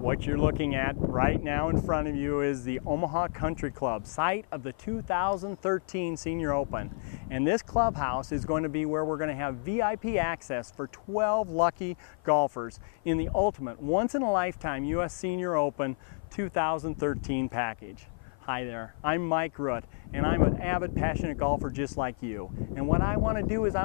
What you're looking at right now in front of you is the Omaha Country Club, site of the 2013 Senior Open. And this clubhouse is going to be where we're going to have VIP access for 12 lucky golfers in the ultimate once in a lifetime US Senior Open 2013 package. Hi there, I'm Mike Root, and I'm an avid, passionate golfer just like you. And what I want to do is I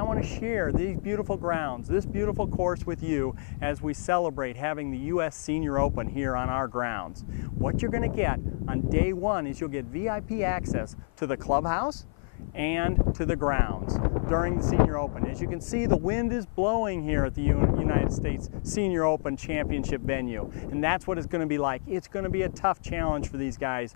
want to share these beautiful grounds, this beautiful course with you as we celebrate having the U.S. Senior Open here on our grounds. What you're going to get on day one is you'll get VIP access to the clubhouse, and to the grounds during the Senior Open. As you can see, the wind is blowing here at the United States Senior Open Championship venue, and that's what it's going to be like. It's going to be a tough challenge for these guys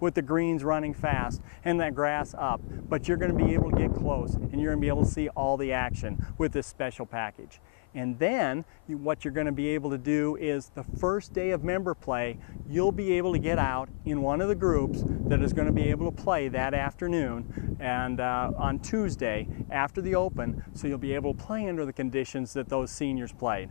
with the greens running fast and that grass up, but you're going to be able to get close and you're going to be able to see all the action with this special package. And then you, what you're going to be able to do is the first day of member play, you'll be able to get out in one of the groups that is going to be able to play that afternoon and uh, on Tuesday after the Open, so you'll be able to play under the conditions that those seniors played.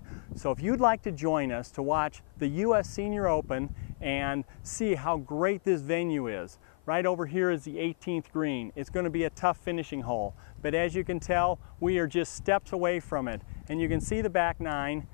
So if you'd like to join us to watch the U.S. Senior Open and see how great this venue is, Right over here is the 18th green. It's going to be a tough finishing hole, but as you can tell, we are just steps away from it. And you can see the back nine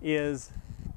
is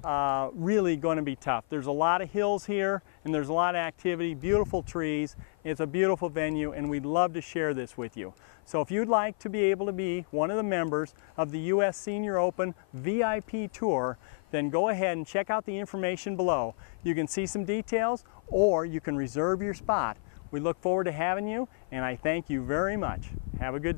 uh, really going to be tough. There's a lot of hills here and there's a lot of activity, beautiful trees. It's a beautiful venue and we'd love to share this with you. So if you'd like to be able to be one of the members of the U.S. Senior Open VIP Tour, then go ahead and check out the information below. You can see some details or you can reserve your spot. We look forward to having you and I thank you very much. Have a good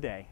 day.